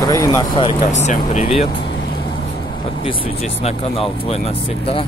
Украина, Харьков, всем привет! Подписывайтесь на канал Твой навсегда,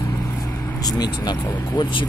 жмите на колокольчик.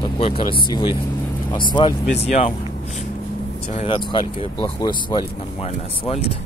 Такой красивый асфальт без ям. Хотя говорят в Харькове плохой асфальт, нормальный асфальт.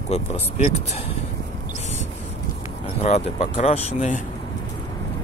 Такой проспект. Грады покрашены.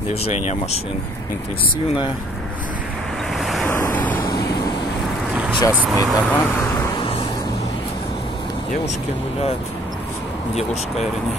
Движение машин интенсивное. частные дома. Девушки гуляют. Девушка, вернее.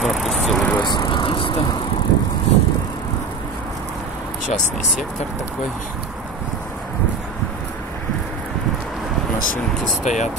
Пропустил велосипедиста. Частный сектор такой. Машинки стоят.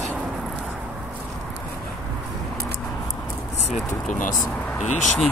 Цветут у нас вишни.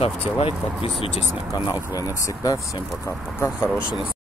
Ставьте лайк, подписывайтесь на канал Твой навсегда. Всем пока-пока, хорошего настроения.